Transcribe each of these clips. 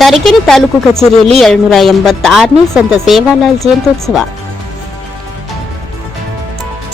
ತರೀಕೆರೆ ತಾಲೂಕು ಕಚೇರಿಯಲ್ಲಿ ಎರಡ್ನೂರ ಎಂಬತ್ತಾರನೇ ಸಂತ ಸೇವಾಲಾಲ್ ಜಯಂತ್ಯೋತ್ಸವ.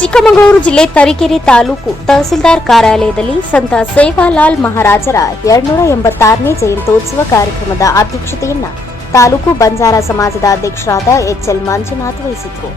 ಚಿಕ್ಕಮಗಳೂರು ಜಿಲ್ಲೆ ತರೀಕೆರೆ ತಾಲೂಕು ತಹಸೀಲ್ದಾರ್ ಕಾರ್ಯಾಲಯದಲ್ಲಿ ಸಂತ ಸೇವಾಲಾಲ್ ಮಹಾರಾಜರ ಎರಡ್ನೂರ ಎಂಬತ್ತಾರನೇ ಜಯಂತ್ಯೋತ್ಸವ ಕಾರ್ಯಕ್ರಮದ ಅಧ್ಯಕ್ಷತೆಯನ್ನ ತಾಲೂಕು ಬಂಜಾರ ಸಮಾಜದ ಅಧ್ಯಕ್ಷರಾದ ಎಚ್ಎಲ್ ಮಂಜುನಾಥ್ ವಹಿಸಿದ್ರು.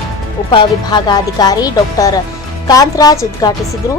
ಉಪವಿಭಾಗಾಧಿಕಾರಿ ಡಾಕ್ಟರ್ ಕಾಂತರಾಜ್ ಉದ್ಘಾಟಿಸಿದ್ರು.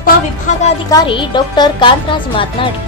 ಉಪವಿಭಾಗಾಧಿಕಾರಿ ಡಾಕ್ಟರ್ ಕಾಂತರಾಜ್ ಮಾತನಾಡಿ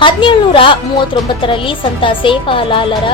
ಹದಿನೇಳುನೂರ ಮೂವತ್ತೊಂಬತ್ತರಲ್ಲಿ ಸಂತ ಸೇವಾಲಾಲರ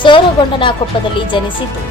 ಸೌರಗೊಂಡನ ಕೊಪ್ಪದಲ್ಲಿ ಜನಿಸಿದ್ದು.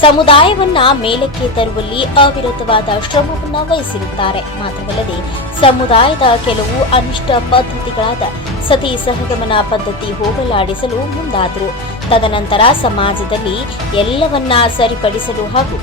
ಸಮುದಾಯವನ್ನ ಮೇಲಕ್ಕೆ ತರುವಲ್ಲಿ ಅವಿರತವಾದ ಶ್ರಮವನ್ನು ವಹಿಸಿರುತ್ತಾರೆ. ಮಾತ್ರವಲ್ಲದೆ, ಸಮುದಾಯದ ಕೆಲವು ಅನಿಷ್ಟ ಪದ್ಧತಿಗಳಾದ ಸತಿ ಸಹಗಮನ ಪದ್ಧತಿ ಹೋಗಲಾಡಿಸಲು ಮುಂದಾದರು. ತದನಂತರ ಸಮಾಜದಲ್ಲಿ ಎಲ್ಲವನ್ನ ಸರಿಪಡಿಸಲು ಹಾಗೂ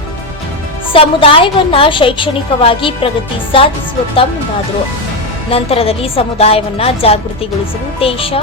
ಸಮುದಾಯವನ್ನ ಶೈಕ್ಷಣಿಕವಾಗಿ ಪ್ರಗತಿ ಸಾಧಿಸುವತ್ತ ಮುಂದಾದರು. ನಂತರದಲ್ಲಿ ಸಮುದಾಯವನ್ನ ಜಾಗೃತಿಗೊಳಿಸಲು ದೇಶ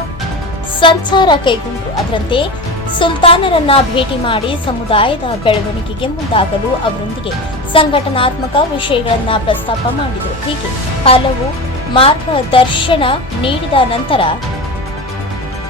ಸಂಚಾರ ಕೈಗೊಂಡು ಅದರಂತೆ ಸುಲ್ತಾನರನ್ನ ಭೇಟಿ ಮಾಡಿ ಸಮುದಾಯದ ಬೆಳವಣಿಗೆಗೆ ಮುಂದಾಗಲು ಅವರೊಂದಿಗೆ ಸಂಘಟನಾತ್ಮಕ ವಿಷಯಗಳನ್ನ ಪ್ರಸ್ತಾಪ ಮಾಡಿದರು. ಹೀಗೆ ಹಲವು ಮಾರ್ಗದರ್ಶನ ನೀಡಿದ ನಂತರ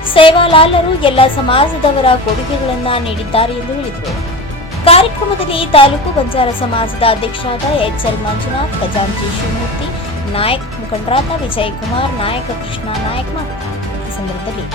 ಸೇವಾಲಾಲರು ಎಲ್ಲ ಸಮಾಜದವರ ಕೊಡುಗೆಗಳನ್ನ ನೀಡಿದ್ದಾರೆ ಎಂದು ಹೇಳಿದರು. ಕಾರ್ಯಕ್ರಮದಲ್ಲಿ ತಾಲೂಕು ಬಂಜಾರ ಸಮಾಜದ ಅಧ್ಯಕ್ಷರಾದ ಎಚ್ಎಲ್ ಮಂಜುನಾಥ್, ಖಜಾಂಚಿ ಶಿವಮೂರ್ತಿ, ನಾಯಕ್ ಮುಖಂಡರಾದ ವಿಜಯಕುಮಾರ್, ನಾಯಕ ಕೃಷ್ಣ ನಾಯಕ್ ಮಾತನಾಡಿದರು. ಈ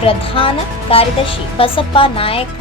ಪ್ರಧಾನ ಕಾರ್ಯದರ್ಶಿ ಬಸಪ್ಪ ನಾಯಕ್,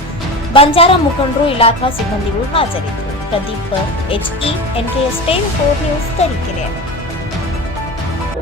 ಬಂಜಾರ ಮುಖಂಡರು, ಇಲಾಖಾ ಸಿಬ್ಬಂದಿಗಳು ಹಾಜರಿದ್ದರು. Pradeep H E, NKS ten four news Tarikere.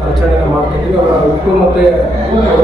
ಆಚರಣೆ ಮಾಡ್ತಿದ್ದೀವಿ. ಅವರ ಹುಟ್ಟು ಮತ್ತು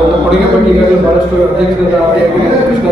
ಒಂದು ಕೊಡುಗೆ ಬಗ್ಗೆ ಈಗಾಗಲೇ ಭಾಳಷ್ಟು ಅಧ್ಯಕ್ಷರಿಂದ ಆದಿಯಾಗಿ ಕೃಷ್ಣ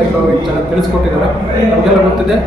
ಚೆನ್ನಾಗಿ ತಿಳಿಸ್ಕೊಟ್ಟಿದ್ದಾರೆ. ನಮಗೆಲ್ಲ ಗೊತ್ತಿದೆ.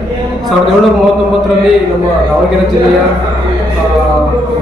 ಸಾವಿರದ ಏಳ್ನೂರ ಮೂವತ್ತೊಂಬತ್ತರಲ್ಲಿ ನಮ್ಮ ದಾವಣಗೆರೆ ಜಿಲ್ಲೆಯ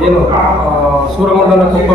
ಏನು ಸೂರಗೊಂಡನ ಕೊಪ್ಪ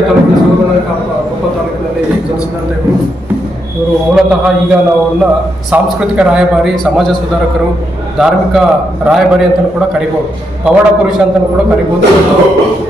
ತಾಲೂಕಿನ ಸೂರಗೊಂಡನ ಕೊಪ್ಪ- ಕೊಪ್ಪ ತಾಲೂಕಿನಲ್ಲಿ ಜನಿಸಿದಂಥ ಇವರು ಮೂಲತಃ ಈಗ ನಾವು ಅವ್ರನ್ನ ಸಾಂಸ್ಕೃತಿಕ ರಾಯಭಾರಿ, ಸಮಾಜ ಸುಧಾರಕರು, ಧಾರ್ಮಿಕ ರಾಯಭಾರಿ ಅಂತಲೂ ಕೂಡ ಕರಿಬೋದು. ಪವಾಡ ಪುರುಷ ಅಂತಲೂ ಕೂಡ ಕರಿಬೋದು.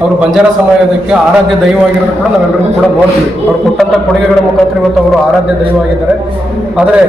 ಅವರು ಬಂಜಾರ ಸಮಾಜಕ್ಕೆ ಆರಾಧ್ಯ ದೈವವಾಗಿರೋದು ಕೂಡ ನಾವೆಲ್ಲರಿಗೂ ಕೂಡ ನೋಡ್ತೀವಿ. ಅವ್ರು ಕೊಟ್ಟಂಥ ಕೊಡುಗೆಗಳ ಮುಖಾಂತರ ಇವತ್ತು ಅವರು ಆರಾಧ್ಯ ದೈವವಾಗಿದ್ದಾರೆ. ಆದರೆ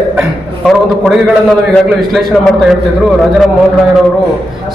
ಅವರ ಒಂದು ಕೊಡುಗೆಗಳನ್ನು ನಾವು ಈಗಾಗಲೇ ವಿಶ್ಲೇಷಣೆ ಮಾಡ್ತಾ ಹೇಳ್ತಿದ್ರು. ರಾಜಾರಾಮ್ ಮೋಹನ್ ರಾಯರವರು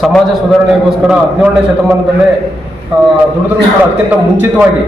ಸಮಾಜ ಸುಧಾರಣೆಗೋಸ್ಕರ ಹದಿನೇಳನೇ ಶತಮಾನದಲ್ಲೇ ದುಡಿದ್ರು ಕೂಡ ಅತ್ಯಂತ ಮುಂಚಿತವಾಗಿ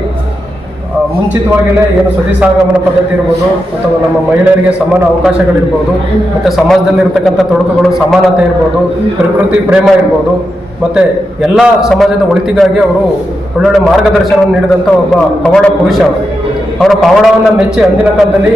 ಮುಂಚಿತವಾಗಿಯೇ ಏನು ಸುದ್ದಿ ಸಾಗಮನ ಪದ್ಧತಿ ಇರ್ಬೋದು, ಅಥವಾ ನಮ್ಮ ಮಹಿಳೆಯರಿಗೆ ಸಮಾನ ಅವಕಾಶಗಳಿರ್ಬೋದು, ಮತ್ತು ಸಮಾಜದಲ್ಲಿರ್ತಕ್ಕಂಥ ತೊಡಕುಗಳು ಸಮಾನತೆ ಇರ್ಬೋದು, ಪ್ರಕೃತಿ ಪ್ರೇಮ ಇರ್ಬೋದು, ಮತ್ತು ಎಲ್ಲ ಸಮಾಜದ ಒಳಿತಿಗಾಗಿ ಅವರು ಒಳ್ಳೊಳ್ಳೆ ಮಾರ್ಗದರ್ಶನವನ್ನು ನೀಡಿದಂಥ ಒಬ್ಬ ಪವಾಡ ಪುರುಷ. ಅವರ ಪವಾಡವನ್ನು ಮೆಚ್ಚಿ ಅಂದಿನ ಕಾಲದಲ್ಲಿ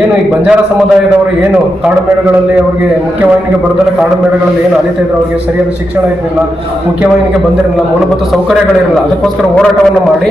ಏನು ಈ ಬಂಜಾರ ಸಮುದಾಯದವರು ಏನು ಕಾಡು ಮೇಡಗಳಲ್ಲಿ ಅವರಿಗೆ ಮುಖ್ಯವಾಹಿನಿಗೆ ಬರೋದಲ್ಲ ಕಾಡು ಮೇಡಗಳಲ್ಲಿ ಏನು ಅಲಿತಾ ಇದ್ರು ಅವರಿಗೆ ಸರಿಯಾದ ಶಿಕ್ಷಣ ಇರಲಿಲ್ಲ, ಮುಖ್ಯವಾಹಿನಿಗೆ ಬಂದಿರಲಿಲ್ಲ, ಮೂಲಭೂತ ಸೌಕರ್ಯಗಳಿರಲಿಲ್ಲ ಅದಕ್ಕೋಸ್ಕರ ಹೋರಾಟವನ್ನು ಮಾಡಿ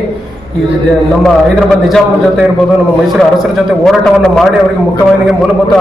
ಈ ನಮ್ಮ ಹೈದರಾಬಾದ್ ನಿಜಾಮರ ಜೊತೆ ಇರ್ಬೋದು, ನಮ್ಮ ಮೈಸೂರು ಅರಸರ ಜೊತೆ ಹೋರಾಟವನ್ನು ಮಾಡಿ ಅವರಿಗೆ ಮುಖ್ಯವಾಹಿನಿಗೆ ಮೂಲಭೂತ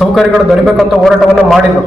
ಸೌಕರ್ಯಗಳು ದೊರಿಬೇಕಂತ ಹೋರಾಟವನ್ನು ಮಾಡಿದರು.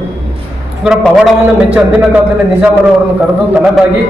ಇವರ ಪವಾಡವನ್ನು ಮೆಚ್ಚಿ, ಅಂದಿನ ಕಾಲದಲ್ಲಿ ನಿಜಾಮರು ಅವರನ್ನು ಕರೆದು ತನಗಾಗಿ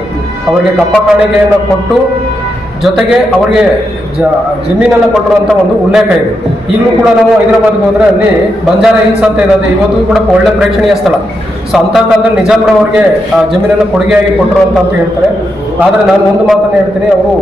ಅವರಿಗೆ ಕಪ್ಪ ಕಾಣಿಕೆಯನ್ನು ಕೊಟ್ಟು ಜೊತೆಗೆ ಅವರಿಗೆ ಜಮೀನನ್ನು ಕೊಟ್ಟಿರುವಂಥ ಒಂದು ಉಲ್ಲೇಖ ಇದೆ. ಇಲ್ಲೂ ಕೂಡ ನಾವು ಹೈದರಾಬಾದ್ಗೆ ಹೋದರೆ ಅಲ್ಲಿ ಬಂಜಾರ ಹಿಲ್ಸ್ ಅಂತ ಇರೋದು, ಇವತ್ತು ಕೂಡ ಒಳ್ಳೆ ಪ್ರೇಕ್ಷಣೀಯ ಸ್ಥಳ. ಸೊ ಅಂಥ ಕಾಲದಲ್ಲಿ ನಿಜಾಮ್ರವ್ರಿಗೆ ಆ, ಜಮೀನನ್ನು ಕೊಡುಗೆಯಾಗಿ ಕೊಟ್ಟಿರುವಂಥ ಅಂತ ಹೇಳ್ತಾರೆ. ಆದರೆ ನಾನು ಒಂದು ಮಾತನ್ನು ಹೇಳ್ತೀನಿ, ಅವರು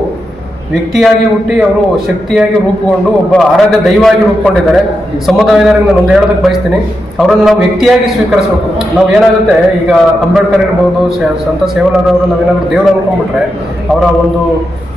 ವ್ಯಕ್ತಿಯಾಗಿ ಹುಟ್ಟಿ ಅವರು ಶಕ್ತಿಯಾಗಿ ರೂಪುಗೊಂಡು ಒಬ್ಬ ಆರಾಧ್ಯ ದೈವವಾಗಿ ರೂಪುಕೊಂಡಿದ್ದಾರೆ ಸಮುದಾಯದವರಿಗೆ ನಾನು ಒಂದು ಹೇಳೋದಕ್ಕೆ ಬಯಸ್ತೀನಿ. ಅವರನ್ನು ನಾವು ವ್ಯಕ್ತಿಯಾಗಿ ಸ್ವೀಕರಿಸಬೇಕು. ನಾವು ಏನಾಗುತ್ತೆ, ಈಗ ಅಂಬೇಡ್ಕರ್ ಇರ್ಬೋದು ಸಂತ ಸೇವಲಾರ್ ಅವರು ನಾವೇನಾದರೂ ದೇವರು ಅನ್ಕೊಂಡ್ಬಿಟ್ರೆ ಅವರ ಒಂದು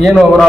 ಏನು ಅವರ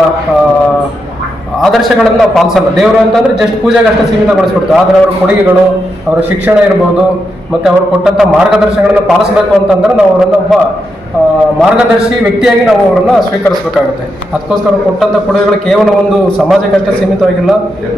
ಆದರ್ಶಗಳನ್ನು ಪಾಲಿಸಲ್ಲ. ದೇವರು ಅಂತಂದ್ರೆ ಜಸ್ಟ್ ಪೂಜೆಗೆ ಅಷ್ಟೇ ಸೀಮಿತಗೊಳಿಸ್ಬಿಡ್ತಾರೆ ಆದರೆ ಅವರ ಕೊಡುಗೆಗಳು, ಅವರ ಶಿಕ್ಷಣ ಇರ್ಬೋದು, ಮತ್ತು ಅವರು ಕೊಟ್ಟಂಥ ಮಾರ್ಗದರ್ಶನಗಳನ್ನು ಪಾಲಿಸಬೇಕು ಅಂತಂದ್ರೆ ನಾವು ಅವರನ್ನು ಒಬ್ಬ ಮಾರ್ಗದರ್ಶಿ ವ್ಯಕ್ತಿಯಾಗಿ ನಾವು ಅವರನ್ನು ಸ್ವೀಕರಿಸಬೇಕಾಗುತ್ತೆ. ಅದಕ್ಕೋಸ್ಕರ ಕೊಟ್ಟಂಥ ಕೊಡುಗೆಗಳು ಕೇವಲ ಒಂದು ಸಮಾಜಕ್ಕಷ್ಟೇ ಸೀಮಿತವಾಗಿಲ್ಲ.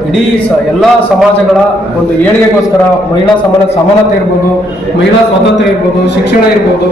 ಇಡೀ ಸ, ಎಲ್ಲ ಸಮಾಜಗಳ ಒಂದು ಏಳಿಗೆಗೋಸ್ಕರ ಮಹಿಳಾ ಸಮಾನ, ಸಮಾನತೆ ಇರ್ಬೋದು, ಮಹಿಳಾ ಸ್ವಾತಂತ್ರ್ಯ ಇರ್ಬೋದು, ಶಿಕ್ಷಣ ಇರ್ಬೋದು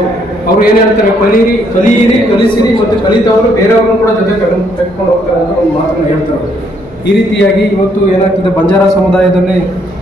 ಅವ್ರು ಏನು ಹೇಳ್ತಾರೆ? ಕಲೀರಿ ಕಲಿಯಿರಿ ಕಲಿಸಿರಿ ಮತ್ತು ಕಲಿತವರು ಬೇರೆಯವ್ರನ್ನೂ ಕೂಡ ಜೊತೆ ತೆಗೆದುಕೊಂಡು ಹೋಗ್ತಾರೆ ಅಂತ ಒಂದು ಮಾತನ್ನು ಹೇಳ್ತಾರೆ ಈ ರೀತಿಯಾಗಿ ಇವತ್ತು ಏನಾಗ್ತಿದೆ? ಬಂಜಾರ ಸಮುದಾಯದಲ್ಲಿ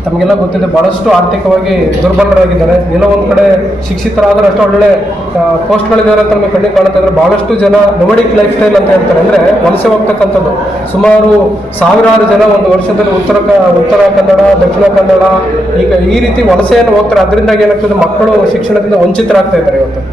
ತಮಗೆಲ್ಲ ಗೊತ್ತಿದೆ, ಬಹಳಷ್ಟು ಆರ್ಥಿಕವಾಗಿ ದುರ್ಬಲರಾಗಿದ್ದಾರೆ. ಎಲ್ಲೋ ಒಂದು ಕಡೆ ಶಿಕ್ಷಿತರಾದರೆ ಅಷ್ಟು ಒಳ್ಳೆ ಪೋಸ್ಟ್ಗಳಿದ್ದಾರೆ ಅಂತ ನಮಗೆ ಕಣ್ಣಿಗೆ ಕಾಣುತ್ತೆ. ಬಹಳಷ್ಟು ಜನ ನೊಮಡಿಕ್ ಲೈಫ್ ಸ್ಟೈಲ್ ಅಂತ ಹೇಳ್ತಾರೆ. ಅಂದರೆ ವಲಸೆ ಹೋಗ್ತಕ್ಕಂಥದ್ದು. ಸುಮಾರು ಸಾವಿರಾರು ಜನ ಒಂದು ವರ್ಷದಲ್ಲಿ ಉತ್ತರ ಕ, ಉತ್ತರ ಕನ್ನಡ, ದಕ್ಷಿಣ ಕನ್ನಡ, ಈಗ ಈ ರೀತಿ ವಲಸೆಯನ್ನು ಹೋಗ್ತಾರೆ. ಅದರಿಂದಾಗಿ ಏನಾಗ್ತದೆ? ಮಕ್ಕಳು ಶಿಕ್ಷಣದಿಂದ ವಂಚಿತರಾಗ್ತಾ ಇದ್ದಾರೆ ಇವತ್ತು.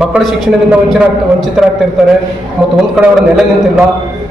ಮಕ್ಕಳು ಶಿಕ್ಷಣದಿಂದ ವಂಚಿತರಾಗ್ತಾ ವಂಚಿತರಾಗ್ತಿರ್ತಾರೆ. ಮತ್ತು ಒಂದು ಕಡೆ ಅವರ ನೆಲೆ ನಿಂತಿಲ್ಲ.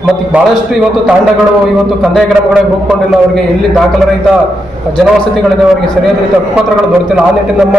ಮತ್ತು ಬಹಳಷ್ಟು ಇವತ್ತು ತಾಂಡಗಳು, ಇವತ್ತು ಕಂದಾಯ ಗ್ರಾಮಗಳಿಗೆ ರೂಪುಗೊಂಡಿಲ್ಲ ಅವರಿಗೆ ಎಲ್ಲಿ ದಾಖಲರಹಿತ ಜನವಸತಿಗಳಿದೆ, ಅವರಿಗೆ ಸರಿಯಾದ ರೀತಿಯ ಅಕ್ಪತ್ರಗಳು ದೊರೆತಿಲ್ಲ. ಆ ನಿಟ್ಟಿನ ನಮ್ಮ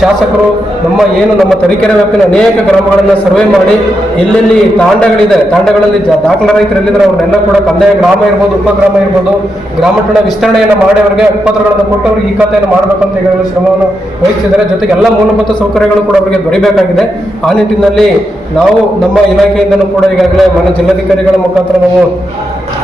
ಶಾಸಕರು, ನಮ್ಮ ಏನು ನಮ್ಮ ತರೀಕೆರೆ ವ್ಯಾಪ್ತಿನ ಅನೇಕ ಗ್ರಾಮಗಳನ್ನು ಸರ್ವೆ ಮಾಡಿ ಎಲ್ಲೆಲ್ಲಿ ತಾಂಡಗಳಿದೆ, ತಾಂಡಗಳಲ್ಲಿ ಜ- ರೈತರು ಎಲ್ಲಿದ್ದಾರೆ ಅವ್ರನ್ನೆಲ್ಲ ಕೂಡ ಕಂದಾಯ ಗ್ರಾಮ ಇರ್ಬೋದು, ಉಪಗ್ರಾಮ ಇರ್ಬೋದು ಗ್ರಾಮಠಣ ವಿಸ್ತರಣೆಯನ್ನು ಮಾಡಿ ಅವರಿಗೆ ಅಕ್ಪತ್ರಗಳನ್ನು ಕೊಟ್ಟು ಅವ್ರಿಗೆ ಈ ಖಾತೆಯನ್ನು ಮಾಡಬೇಕಂತ ಈಗಾಗಲೇ ಶ್ರಮವನ್ನು ವಹಿಸಿದ್ದಾರೆ ಜೊತೆಗೆ ಎಲ್ಲ ಮೂಲಭೂತ ಸೌಕರ್ಯಗಳು ಕೂಡ ಅವರಿಗೆ ದೊರೆಯಬೇಕಾಗಿದೆ ಆ ನಿಟ್ಟಿನಲ್ಲಿ ನಾವು ನಮ್ಮ ಇಲಾಖೆಯಿಂದಲೂ ಕೂಡ ಈಗಾಗಲೇ ಮನೆ ಜಿಲ್ಲಾಧಿಕಾರಿಗಳ ಮುಖಾಂತರ ನಾವು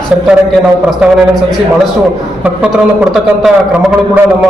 ಸರ್ಕಾರಕ್ಕೆ ನಾವು ಪ್ರಸ್ತಾವನೆಯನ್ನು ಸಲ್ಲಿಸಿ ಬಹಳಷ್ಟು ಹಕ್ಕುಪತ್ರವನ್ನು ಕೊಡ್ತಕ್ಕಂಥ ಕ್ರಮಗಳು ಕೂಡ ನಮ್ಮ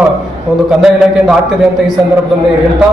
ಒಂದು ಕಂದಾಯ ಇಲಾಖೆಯಿಂದ ಆಗ್ತಿದೆ ಅಂತ ಈ ಸಂದರ್ಭದಲ್ಲಿ ಹೇಳ್ತಾ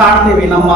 ಕಾಣ್ತೀವಿ. ನಮ್ಮ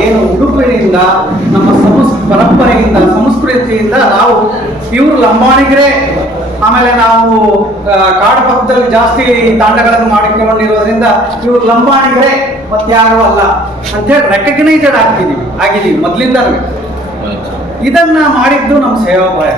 ಏನು ಉಡುಪಿನಿಂದ ನಮ್ಮ ಸಂಸ್, ಪರಂಪರೆಯಿಂದ, ಸಂಸ್ಕೃತಿಯಿಂದ ನಾವು ಇವರು ಲಂಬಾಣಿಗರೇ ಆಮೇಲೆ ನಾವು ಕಾಡು ಪಕ್ಕದಲ್ಲಿ ಜಾಸ್ತಿ ತಾಂಡಗಳನ್ನು ಮಾಡಿಕೊಂಡಿರೋದ್ರಿಂದ ಇವರು ಲಂಬಾಣಿಗಳೇ ಮತ್ತಾರು ಅಲ್ಲ ಅಂತೇಳಿ ರೆಕಗ್ನೈಸ್ಡ್ ಆಗ್ತಿದೀವಿ ಆಗಿದ್ದೀವಿ ಮೊದಲಿಂದ ಇದನ್ನ ಮಾಡಿದ್ದು ನಮ್ಮ ಸೇವಾಭಾಯ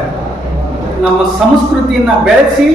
ನಮ್ಮ ಸಂಸ್ಕೃತಿಯನ್ನ ಬೆಳೆಸಿ,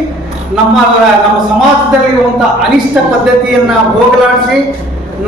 ನಮ್ಮ ನಮ್ಮ ಸಮಾಜದಲ್ಲಿರುವಂಥ ಅನಿಷ್ಟ ಪದ್ಧತಿಯನ್ನ ಹೋಗಲಾಡಿಸಿ,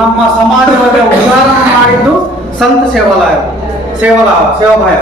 ನಮ್ಮ ಸಮಾಜದ ಉದಾಹರಣೆ ಮಾಡಿದ್ದು ಸಂತ ಸೇವಾಲಯ ಸೇವಾಲಯ ಸೇವಾಭಾಯ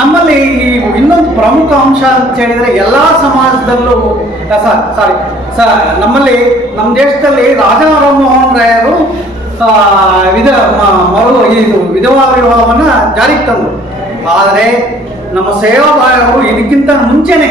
ನಮ್ಮಲ್ಲಿ ಈ ಇನ್ನೊಂದು ಪ್ರಮುಖ ಅಂಶ ಅಂತ ಹೇಳಿದ್ರೆ ಎಲ್ಲಾ ಸಮಾಜದಲ್ಲೂ ಸಾರಿ ಸ ನಮ್ಮಲ್ಲಿ ನಮ್ಮ ದೇಶದಲ್ಲಿ ರಾಜಾ ರಾಮಮೋಹನ್ ರಾಯರು ವಿಧ ಮರಳು ಮರು ಇದು ವಿಧವಾ ವಿವಾಹವನ್ನ ಜಾರಿಗೆ ತಂದರು. ಆದರೆ ನಮ್ಮ ಸೇವಾಭಾಯರು ಇದಕ್ಕಿಂತ ಮುಂಚೆನೆ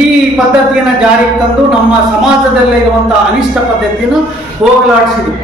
ಈ ಪದ್ಧತಿಯನ್ನು ಜಾರಿಗೆ ತಂದು ನಮ್ಮ ಸಮಾಜದಲ್ಲಿರುವಂಥ ಅನಿಷ್ಟ ಪದ್ಧತಿಯನ್ನು ಹೋಗಲಾಡಿಸಿದ್ರು.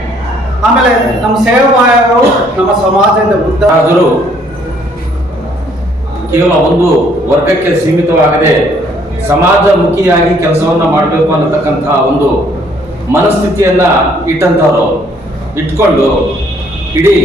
ಆಮೇಲೆ ನಮ್ಮ ಸೇವಾಭಾಯರು ನಮ್ಮ ಸಮಾಜದ ಉದ್ದ ಕೇವಲ ಒಂದು ವರ್ಗಕ್ಕೆ ಸೀಮಿತವಾಗದೆ ಸಮಾಜಮುಖಿಯಾಗಿ ಕೆಲಸವನ್ನ ಮಾಡಬೇಕು ಅನ್ನತಕ್ಕಂತಹ ಒಂದು ಮನಸ್ಥಿತಿಯನ್ನ ಇಟ್ಟಂತವರು ಇಟ್ಕೊಂಡು ಇಡೀ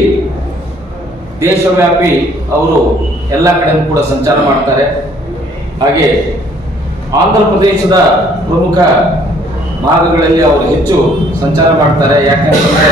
ದೇಶವ್ಯಾಪಿ ಅವರು ಎಲ್ಲ ಕಡೆಯೂ ಕೂಡ ಸಂಚಾರ ಮಾಡ್ತಾರೆ. ಹಾಗೆ ಆಂಧ್ರ ಪ್ರದೇಶದ ಪ್ರಮುಖ ಭಾಗಗಳಲ್ಲಿ ಅವರು ಹೆಚ್ಚು ಸಂಚಾರ ಮಾಡ್ತಾರೆ. ಯಾಕಂತಂದ್ರೆ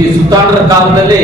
ಈ ಸುತ್ತಾಂಡ್ರ ಕಾಲದಲ್ಲಿ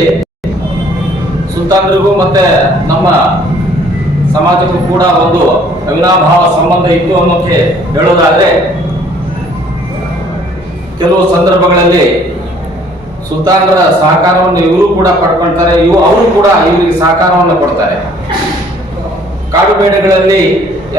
ಸುಲ್ತಾನರಿಗೂ ಮತ್ತೆ ನಮ್ಮ ಸಮಾಜಕ್ಕೂ ಕೂಡ ಒಂದು ಅವಿನಾಭಾವ ಸಂಬಂಧ ಇತ್ತು ಅನ್ನೋಕೆ ಹೇಳೋದಾದ್ರೆ, ಕೆಲವು ಸಂದರ್ಭಗಳಲ್ಲಿ ಸುಲ್ತಾನರ ಸಹಕಾರವನ್ನು ಇವರು ಕೂಡ ಪಡ್ಕೊಳ್ತಾರೆ ಇವು ಅವರು ಕೂಡ ಇವರಿಗೆ ಸಹಕಾರವನ್ನು ಕೊಡ್ತಾರೆ. ಕಾಡು ಬೇಡೆಗಳಲ್ಲಿ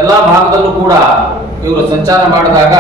ಎಲ್ಲ ಭಾಗದಲ್ಲೂ ಕೂಡ ಇವರು ಸಂಚಾರ ಮಾಡಿದಾಗ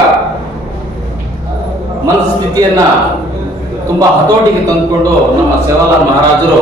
ಮನಸ್ಥಿತಿಯನ್ನ ತುಂಬಾ ಹತೋಟಿಗೆ ತಂದುಕೊಂಡು ನಮ್ಮ ಸೇವಾಲಾಲ್ ಮಹಾರಾಜರು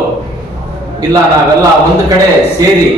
ಇಲ್ಲ ನಾವೆಲ್ಲ ಒಂದು ಕಡೆ ಸೇರಿ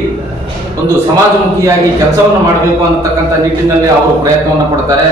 ಒಂದು ಸಮಾಜಮುಖಿಯಾಗಿ ಕೆಲಸವನ್ನು ಮಾಡಬೇಕು ಅನ್ನತಕ್ಕಂಥ ನಿಟ್ಟಿನಲ್ಲಿ ಅವರು ಪ್ರಯತ್ನವನ್ನು ಪಡ್ತಾರೆ.